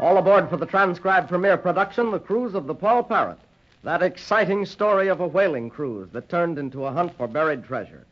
All aboard for the transcribed premiere production, The Cruise of the Poll Parrot. That exciting story of a whaling cruise that turned into a hunt for buried treasure.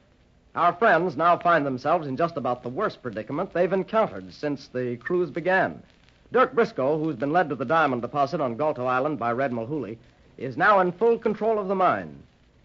Our friends now find themselves in just about the worst predicament they've encountered since the cruise began. Dirk Briscoe, who's been led to the diamond deposit on Galto Island by Red Mulhooley, is now in full control of the mine.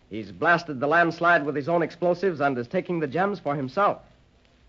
He's blasted the landslide with his own explosives and is taking the gems for himself.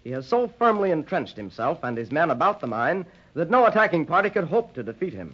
He has so firmly entrenched himself and his men about the mine that no attacking party could hope to defeat him.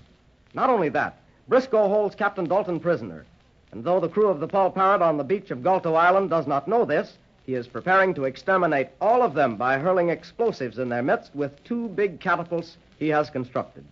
Not only that, Briscoe holds Captain Dalton prisoner. And though the crew of the Poll Parrot on the beach of Galto Island does not know this, he is preparing to exterminate all of them by hurling explosives in their midst with two big catapults he has constructed.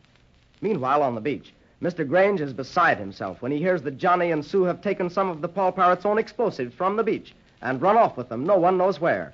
Meanwhile, on the beach, Mr. Grange is beside himself when he hears that Johnny and Sue have taken some of the Poll Parrot's own explosives from the beach and run off with them, no one knows where.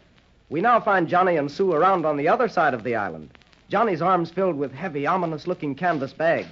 We now find Johnny and Sue around on the other side of the island. Johnny's arms filled with heavy, ominous looking canvas bags.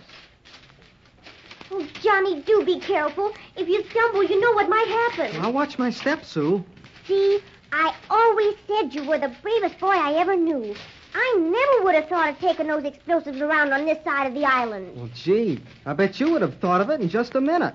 Oh, Johnny, do be careful. If you stumble, you know what might happen. I'll watch my step, Sue. See, I always said you were the bravest boy I ever knew. I never would have thought of taking those explosives around on this side of the island. Well, gee, I bet you would have thought of it in just a minute.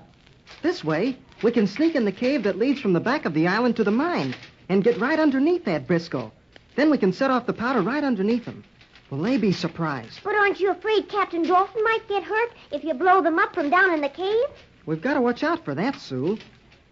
This way, we can sneak in the cave that leads from the back of the island to the mine and get right underneath that Briscoe. Then we can set off the powder right underneath them. Will they be surprised? But aren't you afraid Captain Dalton might get hurt if you blow them up from down in the cave? We've got to watch out for that, Sue.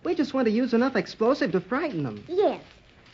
We just want to use enough explosive to frighten them. Yes.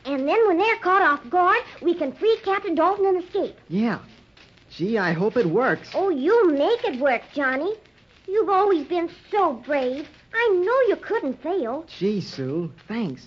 And then when they're caught off guard, we can free Captain Dalton and escape. Yeah. Gee, I hope it works. Oh, you'll make it work, Johnny. You've always been so brave. I know you couldn't fail. Gee, Sue, thanks.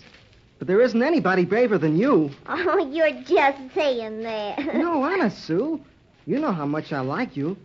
But there isn't anybody braver than you. Oh, you're just saying that. no, honest, Sue. You know how much I like you.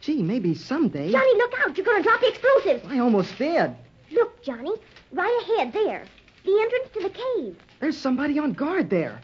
Gee, maybe someday. Johnny, look out. You're going to drop the explosives. I almost did. Look, Johnny, right ahead there. The entrance to the cave. There's somebody on guard there.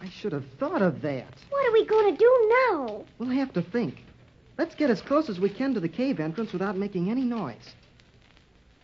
I should have thought of that. What are we going to do now? We'll have to think. Let's get as close as we can to the cave entrance without making any noise.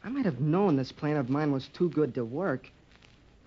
I might have known this plan of mine was too good to work.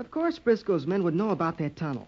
Of course, Briscoe's men would know about that tunnel.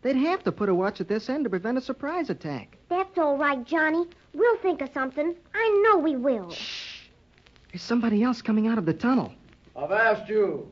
They'd have to put a watch at this end to prevent a surprise attack. That's all right, Johnny. We'll think of something. I know we will. Shh. There's somebody else coming out of the tunnel. I've asked you.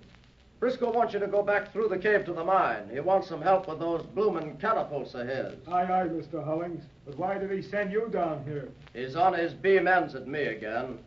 Briscoe wants you to go back through the cave to the mine. He wants some help with those bloomin' catapults of his. Aye, aye, Mr. Hollings. But why did he send you down here? He's on his beam ends at me again.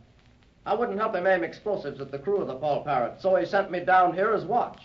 I wouldn't help him aim explosives at the crew of the Poll Parrot, so he sent me down here as watch.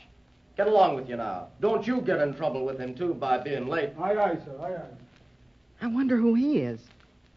Get along with you now. Don't you get in trouble with him, too, by being late. Aye, aye, sir, aye, aye. I wonder who he is.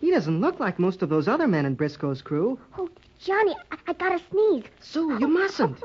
He doesn't look like most of those other men in Briscoe's crew. Oh, Johnny, I, I got to sneeze. Sue, you mustn't.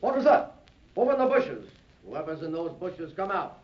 What was that? Over in the bushes. Whoever's in those bushes, come out.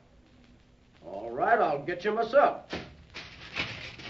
All right, I'll get you myself.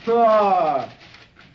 Ah,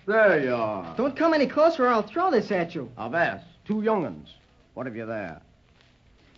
there you are. Don't come any closer or I'll throw this at you. I've asked. Two young'uns. What have you there?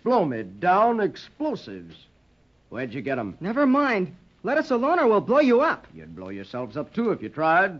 Blow me down explosives. Where'd you get 'em? Never mind. Let us alone or we'll blow you up. You'd blow yourselves up, too, if you tried.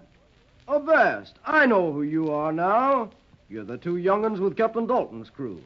Oh, Avast, I know who you are now. You're the two young'uns with Captain Dalton's crew.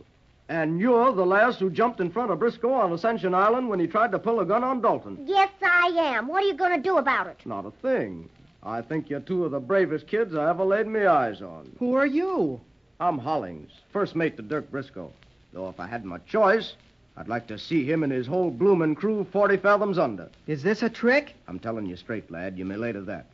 And you're the lass who jumped in front of Briscoe on Ascension Island when he tried to pull a gun on Dalton. Yes, I am. What are you going to do about it? Not a thing. I think you're two of the bravest kids I ever laid my eyes on. Who are you? I'm Hollings, first mate to Dirk Briscoe. Though if I had my choice, I'd like to see him and his whole bloomin' crew 40 fathoms under. Is this a trick? I'm telling you straight, lad. You may lay to that.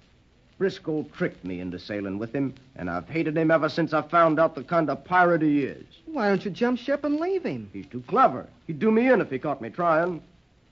Briscoe tricked me into sailing with him, and I've hated him ever since I found out the kind of pirate he is. Why don't you jump ship and leave him? He's too clever. He'd do me in if he caught me trying.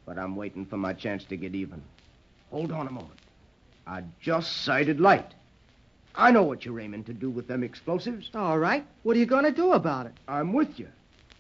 But I'm waiting for my chance to get even. Hold on a moment. I just sighted light. I know what you're aiming to do with them explosives. All right. What are you going to do about it? I'm with you.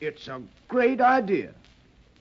It's a great idea.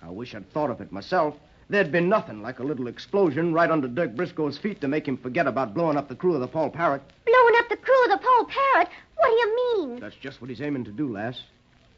I wish I'd thought of it myself. There'd been nothing like a little explosion right under Dirk Briscoe's feet to make him forget about blowing up the crew of the Poll Parrot. Blowing up the crew of the Poll Parrot? What do you mean? That's just what he's aiming to do, lass.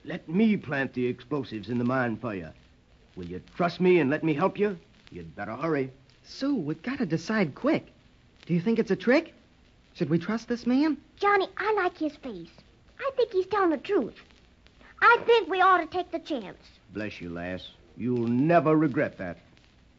Let me plant the explosives in the mine for you. Will you trust me and let me help you? You'd better hurry. Sue, we've got to decide quick. Do you think it's a trick? Should we trust this man? Johnny, I like his face. I think he's telling the truth. I think we ought to take the chance. Bless you, lass. You'll never regret that.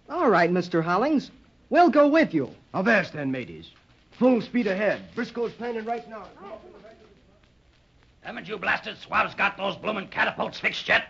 All right, Mr. Hollings. We'll go with you. Avast then, mateys. full speed ahead. Briscoe's planning right now. Haven't you blasted swabs got those bloomin' catapults fixed yet?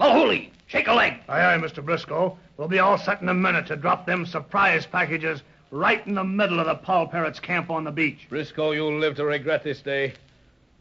Mulhooley, shake a leg. Aye, aye, Mr. Briscoe. We'll be all set in a minute to drop them surprise packages right in the middle of the Poll Parrots' camp on the beach. Briscoe, you'll live to regret this day.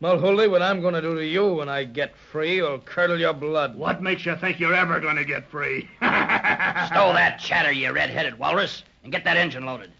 Mulhooley, what I'm going to do to you when I get free will curdle your blood. What makes you think you're ever going to get free? Stow that chatter, you red-headed walrus, and get that engine loaded.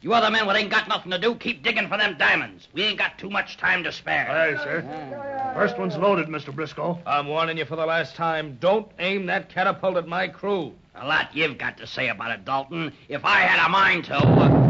You other men what ain't got nothing to do, keep digging for them diamonds. We ain't got too much time to spare. Aye, sir. First one's loaded, Mr. Briscoe. I'm warning you for the last time. Don't aim that catapult at my crew. A lot you've got to say about it, Dalton. If I had a mind to.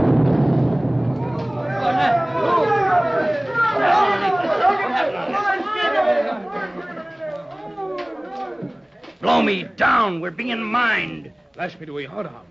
Blow me down. We're being mined. Lash me to a yardarm.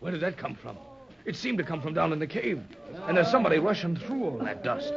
Where did that come from? It seemed to come from down in the cave. And there's somebody rushing through all that dust.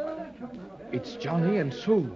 It's Johnny and Sue.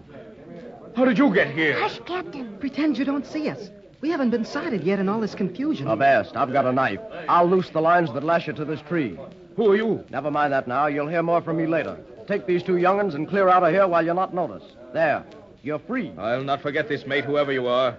How did you get here? Hush, Captain. Pretend you don't see us. We haven't been sighted yet in all this confusion. Avast, I've got a knife. I'll loose the lines that lash you to this tree. Who are you? Never mind that now. You'll hear more from me later. Take these two young'uns and clear out of here while you're not noticed. There. You're free. I'll not forget this, mate, whoever you are.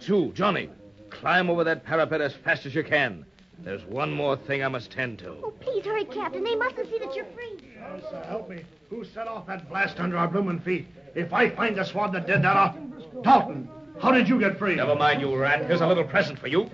Sue, Johnny, climb over that parapet as fast as you can. There's one more thing I must tend to. Oh, please hurry, Captain. They mustn't see that you're free. So help me. Who set off that blast under our bloomin' feet? If I find the swab that did that, I'll... Dalton, how did you get free? Never mind, you rat. Here's a little present for you.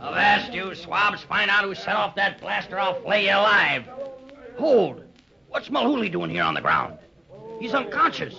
Avast, you swabs. Find out who set off that blaster. I'll flay you alive. Hold. What's Mulhooley doing here on the ground? He's unconscious.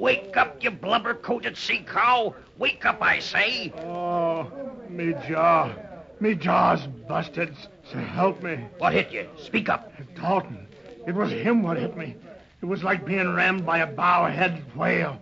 Wake up, you blubber-coated sea cow. Wake up, I say. Oh, me jaw. Me jaw's busted. So help me. What hit you? Speak up. Dalton. It was him what hit me. It was like being rammed by a bow-head whale.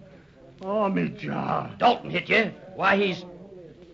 Oh, me jaw. Dalton hit you. Why, he's.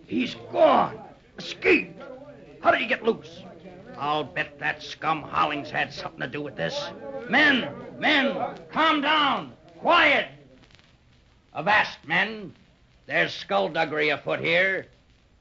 He's gone. Escaped. How did he get loose? I'll bet that scum Hollings had something to do with this. Men, men, calm down. Quiet. Avast, men. There's skullduggery afoot here.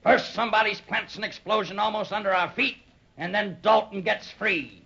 First, somebody's plants an explosion almost under our feet, and then Dalton gets free.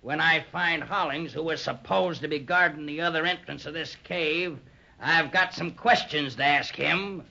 When I find Hollings, who was supposed to be guarding the other entrance of this cave, I've got some questions to ask him.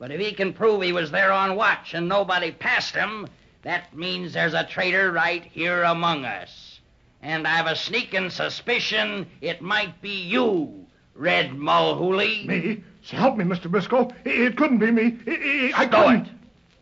But if he can prove he was there on watch and nobody passed him, that means there's a traitor right here among us. And I've a sneaking suspicion it might be you, Red Mulhooley. Me? So help me, Mr. Briscoe. It, it couldn't be me. It, it, I Stow couldn't. it.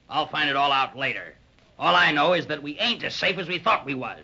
I'll find it all out later. All I know is that we ain't as safe as we thought we was.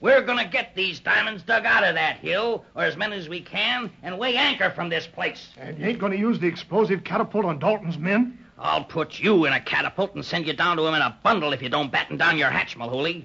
We're gonna get these diamonds dug out of that hill, or as many as we can, and weigh anchor from this place. And you ain't going to use the explosive catapult on Dalton's men? I'll put you in a catapult and send you down to him in a bundle if you don't batten down your hatch, Mulhooley.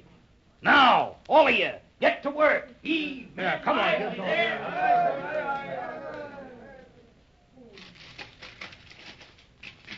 Now, all of you, get to work. Eve, Yeah, come on. Get going.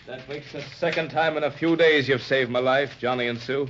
That makes the second time in a few days you've saved my life, Johnny and Sue.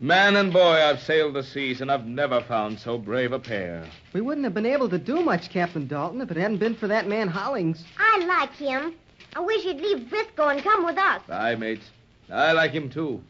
Man and boy, I've sailed the seas, and I've never found so brave a pair. We wouldn't have been able to do much, Captain Dalton, if it hadn't been for that man Hollings. I like him. I wish he'd leave Briscoe and come with us. Aye, mates. I like him, too.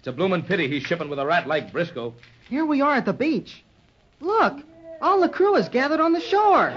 It's a bloomin' pity he's shipping with a rat like Briscoe. Here we are at the beach. Look, all the crew is gathered on the shore.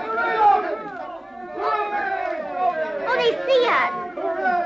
Oh, they see us.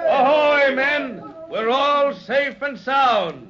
Ahoy, men! We're all safe and sound.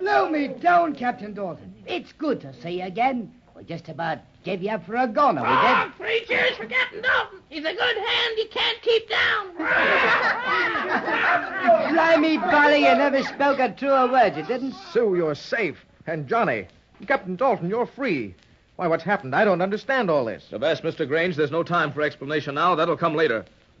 Blow me down, Captain Dalton. It's good to see you again. We just about gave you up for a goner, we did. Ah, Three cheers for Captain Dalton. He's a good hand he can't keep down. Blimey, Polly, you never spoke a truer word, you didn't? Sue, you're safe. And Johnny, Captain Dalton, you're free. Why, what's happened? I don't understand all this. The best, Mr. Grange. There's no time for explanation now. That'll come later.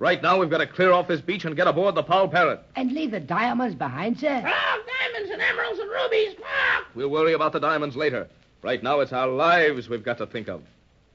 Right now, we've got to clear off this beach and get aboard the Poll Parrot. And leave the diamonds behind, sir? Oh, diamonds and emeralds and rubies. Ah. We'll worry about the diamonds later. Right now, it's our lives we've got to think of.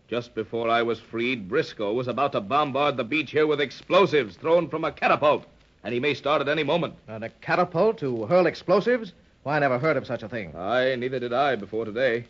Just before I was freed, Briscoe was about to bombard the beach here with explosives thrown from a catapult. And he may start at any moment. And a catapult to hurl explosives? Why, I never heard of such a thing. Aye, neither did I before today.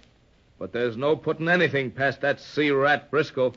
But there's no putting anything past that sea rat Briscoe.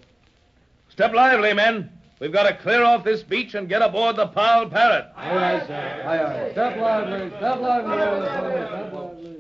Step lively, men. We've got to clear off this beach and get aboard the Poll Parrot. Aye, aye, sir. Aye, aye. Step lively, step lively, step lively.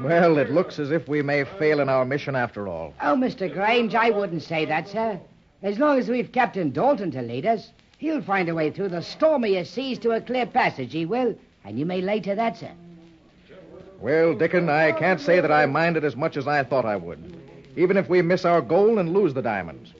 Well, it looks as if we may fail in our mission after all. Oh, Mr. Grange, I wouldn't say that, sir. As long as we've Captain Dalton to lead us, he'll find a way through the stormiest seas to a clear passage, he will. And you may lay to that, sir. Well, Dickon, I can't say that I mind it as much as I thought I would. Even if we miss our goal and lose the diamonds.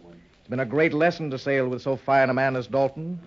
It's been a great lesson to sail with so fine a man as Dalton.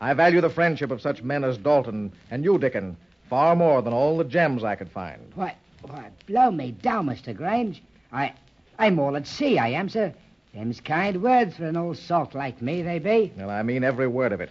I value the friendship of such men as Dalton and you, Dickon, far more than all the gems I could find. Why, why, blow me down, Mr. Grange. I, I'm all at sea, I am, sir. Them's kind words for an old salt like me, they be. Well, I mean every word of it.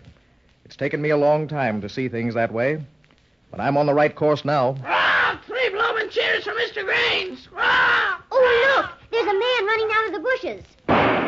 It's taken me a long time to see things that way, but I'm on the right course now. Ah, three blowing cheers for Mr. Grange. Ah! Oh, look! There's a man running out of the bushes.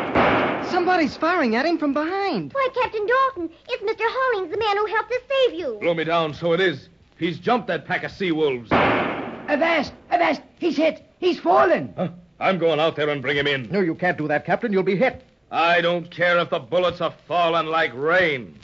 Somebody's firing at him from behind. Why, Captain Dalton, it's Mr. Hollings, the man who helped us save you. Blow me down, so it is. He's jumped that pack of sea wolves. Avast! Avast! He's hit! He's fallen! Huh? I'm going out there and bring him in. No, you can't do that, Captain. You'll be hit. I don't care if the bullets are falling like rain.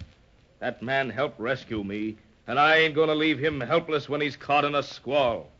That man helped rescue me, and I ain't going to leave him helpless when he's caught in a squall.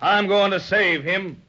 I'm going to save him.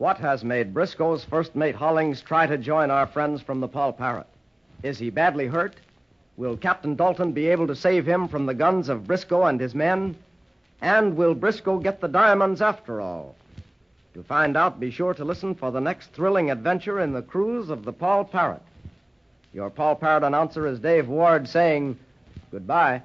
What has made Briscoe's first mate Hollings try to join our friends from the Poll Parrot? Is he badly hurt? Will Captain Dalton be able to save him from the guns of Briscoe and his men? And will Briscoe get the diamonds after all? To find out, be sure to listen for the next thrilling adventure in the cruise of the Poll Parrot. Your Poll Parrot announcer is Dave Ward saying goodbye.